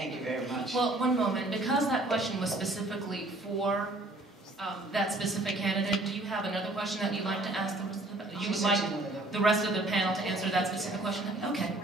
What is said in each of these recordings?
Thank you very much. Well, one moment, because that question was specifically for um, that specific candidate, do you have another question that you'd like to ask the rest of the, you would like she wanted to- the rest of the panel to answer that specific question? Okay.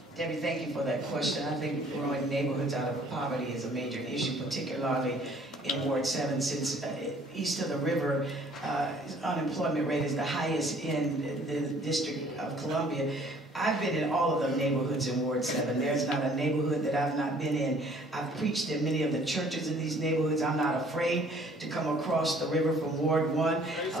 Debbie, thank you for that question. I think growing neighborhoods out of poverty is a major issue, particularly in Ward 7, since uh, east of the river, uh, unemployment rate is the highest in the District of Columbia. I've been in all of the neighborhoods in Ward 7. There's not a neighborhood that I've not been in. I've preached in many of the churches in these neighborhoods. I'm not afraid to come across the river from Ward 1. A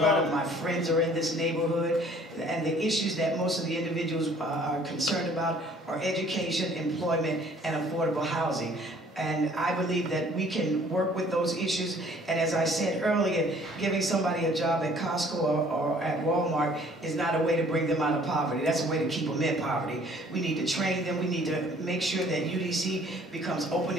lot of my friends are in this neighborhood. And the issues that most of the individuals uh, are concerned about are education, employment, and affordable housing. And I believe that we can work with those issues. And as I said earlier, giving somebody a job at Costco or, or at Walmart is not a way to bring them out of poverty. That's a way to keep them in poverty. We need to train them. We need to make sure that UDC becomes open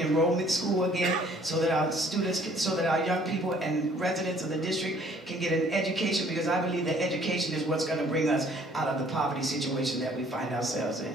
enrollment school again so that our students, can, so that our young people and residents of the district can get an education because I believe that education is what's going to bring us out of the poverty situation that we find ourselves in.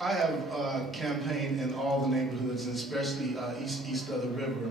I have uh, campaigned in all the neighborhoods, and especially uh, east east of the river.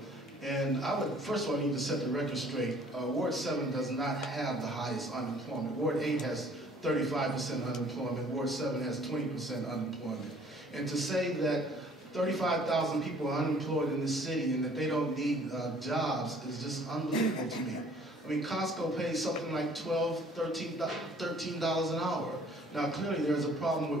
And I would first of all need to set the record straight. Uh, Ward 7 does not have the highest unemployment. Ward 8 has 35% unemployment. Ward 7 has 20% unemployment. And to say that 35,000 people are unemployed in this city and that they don't need uh, jobs is just unbelievable to me. I mean, Costco pays something like 12, 13, $13 an hour. Now, clearly, there's a problem with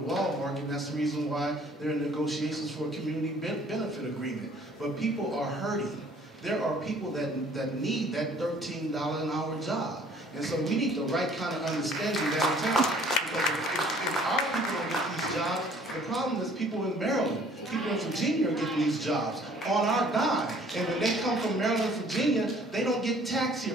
Walmart, and that's the reason why they're in negotiations for a community benefit agreement. But people are hurting. There are people that, that need that $13 an hour job. And so we need the right kind of understanding downtown. Because if, if, if our people don't get these jobs, the problem is people in Maryland, people in Virginia are getting these jobs on our dime. And when they come from Maryland, Virginia, they don't get taxed here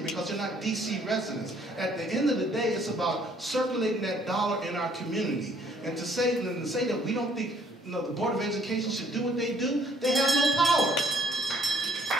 because they're not DC residents. At the end of the day, it's about circulating that dollar in our community. And to say, and to say that we don't think you know, the Board of Education should do what they do, they have no power.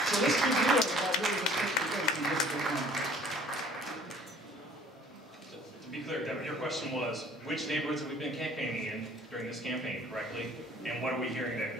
So let's. To be clear, Devin, your question was, which neighborhoods have we been campaigning in during this campaign, correctly? And what are we hearing there?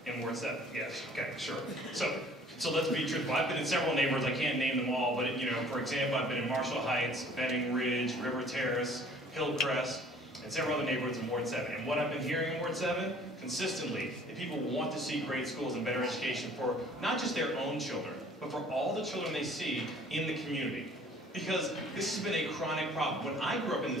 In Ward 7, yes, okay, sure. So, so let's be truthful. I've been in several neighborhoods, I can't name them all, but, you know, for example, I've been in Marshall Heights, Benning Ridge, River Terrace, Hillcrest, and several other neighborhoods in Ward 7. And what I've been hearing in Ward 7, consistently, that people want to see great schools and better education for not just their own children, but for all the children they see in the community. Because this has been a chronic problem. When I grew up in the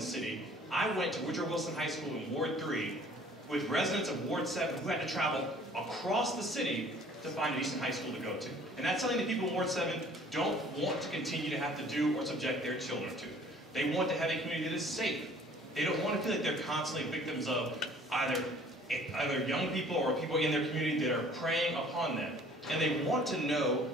city, I went to Woodrow Wilson High School in Ward 3 with residents of Ward 7 who had to travel across the city to find a decent high school to go to. And that's something that people in Ward 7 don't want to continue to have to do or subject their children to. They want to have a community that is safe. They don't want to feel like they're constantly victims of either, either young people or people in their community that are preying upon them. And they want to know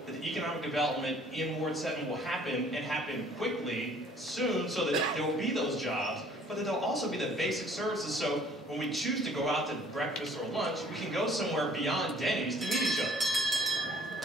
that the economic development in Ward 7 will happen and happen quickly, soon, so that there will be those jobs, but that there'll also be the basic services so when we choose to go out to breakfast or lunch, we can go somewhere beyond Denny's to meet each other.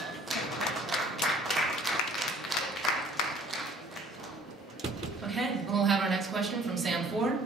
Okay, we'll have our next question from Sam Ford.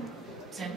Sam?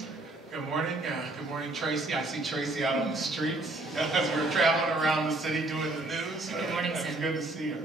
Good morning. Uh, good morning, Tracy. I see Tracy out on the streets as we're traveling around the city doing the news. Good morning, It's Sam. good to see her.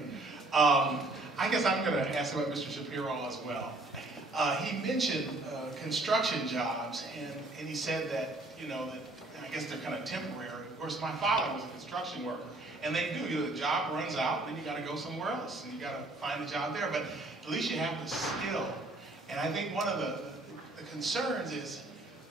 Um, I guess I'm going to ask about Mr. Shapiro as well. Uh, he mentioned uh, construction jobs, and, and he said that, you know, that I guess they're kind of temporary. Of course, my father was a construction worker, and they do. You know, the job runs out, then you got to go somewhere else, and you got to find a job there. But at least you have the skill. And I think one of the, the concerns is,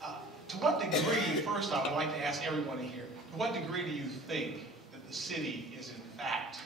uh, to what degree, first off, I'd like to ask everyone here, to what degree do you think that the city is in fact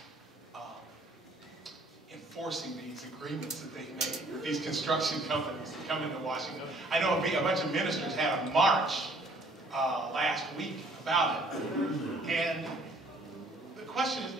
enforcing these agreements that they've made with these construction companies that come into Washington? I know a, a bunch of ministers had a march uh, last week about it. And the question is,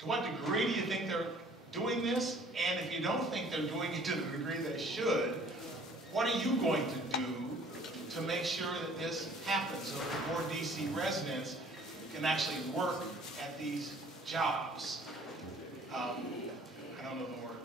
to what degree do you think they're doing this? And if you don't think they're doing it to the degree they should, what are you going to do to make sure that this happens so that more DC residents can actually work at these jobs? I don't know the word.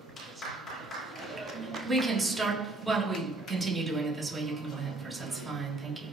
We can start, why don't we continue doing it this way? You can go ahead first, that's fine, thank you.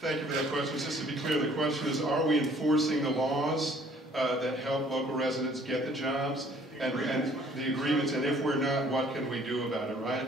Thank you for that question. Just to be clear, the question is, are we enforcing the laws uh, that help local residents get the jobs and, and the agreements? And if we're not, what can we do about it, right?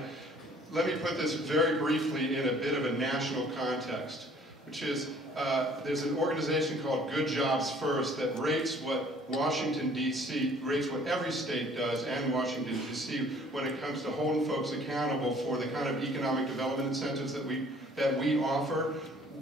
Let me put this very briefly in a bit of a national context, which is uh, there's an organization called Good Jobs First that rates what Washington, D.C., rates what every state does and Washington, D.C. when it comes to holding folks accountable for the kind of economic development incentives that we, that we offer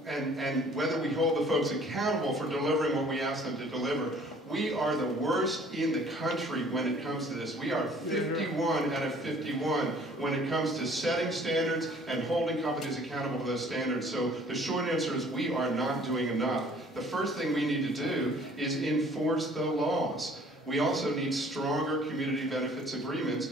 and, and whether we hold the folks accountable for delivering what we ask them to deliver. We are the worst in the country when it comes to this. We are 51 out of 51 when it comes to setting standards and holding companies accountable to those standards. So the short answer is we are not doing enough. The first thing we need to do is enforce the laws. We also need stronger community benefits agreements,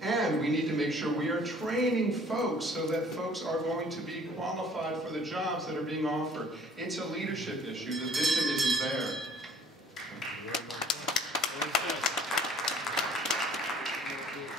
and we need to make sure we are training folks so that folks are going to be qualified for the jobs that are being offered. It's a leadership issue. The vision isn't there.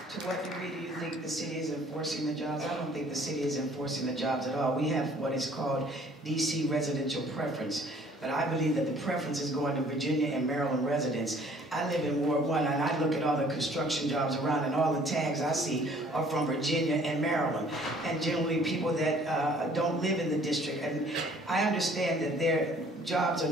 To what degree do you think the city is enforcing the jobs? I don't think the city is enforcing the jobs at all. We have what is called DC residential preference. But I believe that the preference is going to Virginia and Maryland residents. I live in Ward 1 and I look at all the construction jobs around and all the tags I see are from Virginia and Maryland. And generally people that uh, don't live in the district. And I understand that their jobs are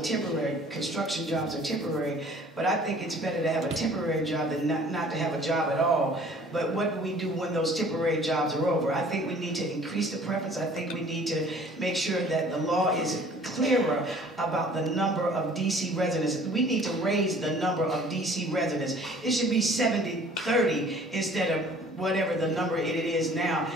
temporary, construction jobs are temporary, but I think it's better to have a temporary job than not, not to have a job at all. But what do we do when those temporary jobs are over? I think we need to increase the preference. I think we need to make sure that the law is clearer about the number of DC residents. We need to raise the number of DC residents. It should be 70-30 instead of whatever the number it is now,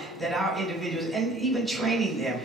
that our individuals, and even training them.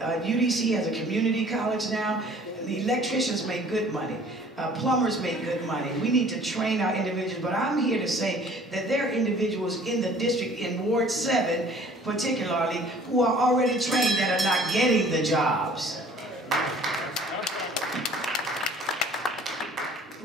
Uh, UDC has a community college now. The electricians make good money. Uh, plumbers make good money. We need to train our individuals, but I'm here to say that there are individuals in the district in Ward 7, particularly, who are already trained that are not getting the jobs.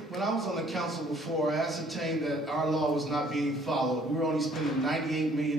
When I was on the council before, I ascertained that our law was not being followed. We were only spending $98 million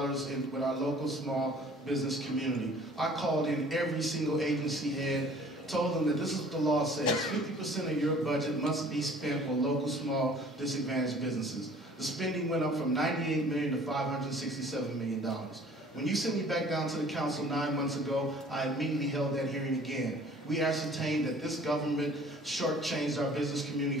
in, with our local small business community. I called in every single agency head, told them that this is what the law says. 50% of your budget must be spent on local small disadvantaged businesses. The spending went up from 98 million to 567 million dollars. When you sent me back down to the council nine months ago, I immediately held that hearing again. We ascertained that this government shortchanged our business community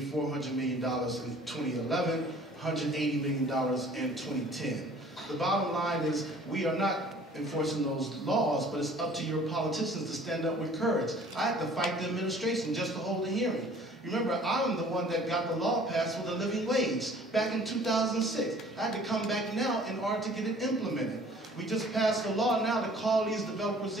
$400 million in 2011, $180 million in 2010. The bottom line is we are not enforcing those laws, but it's up to your politicians to stand up with courage. I had to fight the administration just to hold a hearing. Remember, I'm the one that got the law passed for the living wage back in 2006. I had to come back now in order to get it implemented. We just passed a law now to call these developers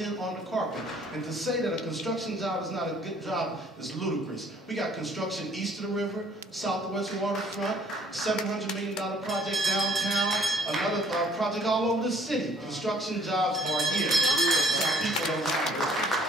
in on the carpet. And to say that a construction job is not a good job is ludicrous. We got construction east of the river, south of West Waterfront, $700 million project downtown, another uh, project all over the city. Construction jobs are here. Some people don't have it.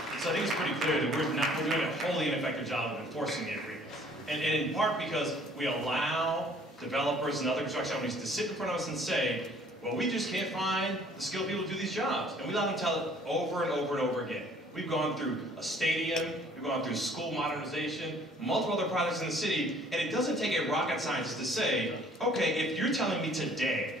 So I think it's pretty clear that we're not, we're doing a wholly ineffective job of enforcing the agreement. And, and in part because we allow developers and other construction companies to sit in front of us and say, well, we just can't find the skilled people to do these jobs. And we let them tell it over and over and over again. We've gone through a stadium, we've gone through school modernization, multiple other projects in the city, and it doesn't take a rocket scientist to say, okay, if you're telling me today,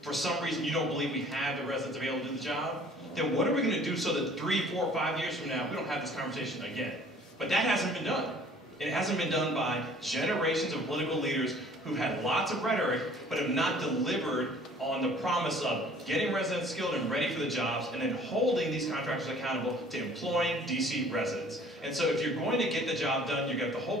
for some reason you don't believe we have the residents available to do the job, then what are we going to do so that three, four, five years from now, we don't have this conversation again? But that hasn't been done. It hasn't been done by generations of political leaders who've had lots of rhetoric, but have not delivered on the promise of getting residents skilled and ready for the jobs, and then holding these contractors accountable to employing DC residents. And so if you're going to get the job done, you've got to hold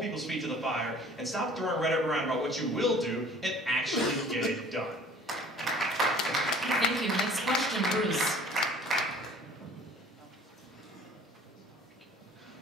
people's feet to the fire and stop throwing rhetoric around about what you will do and actually get it done. Thank you. Next question, Bruce.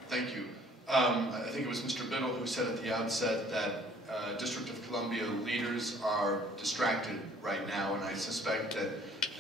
Thank you. Um, I think it was Mr. Biddle who said at the outset that uh, District of Columbia leaders are distracted right now, and I suspect that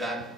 that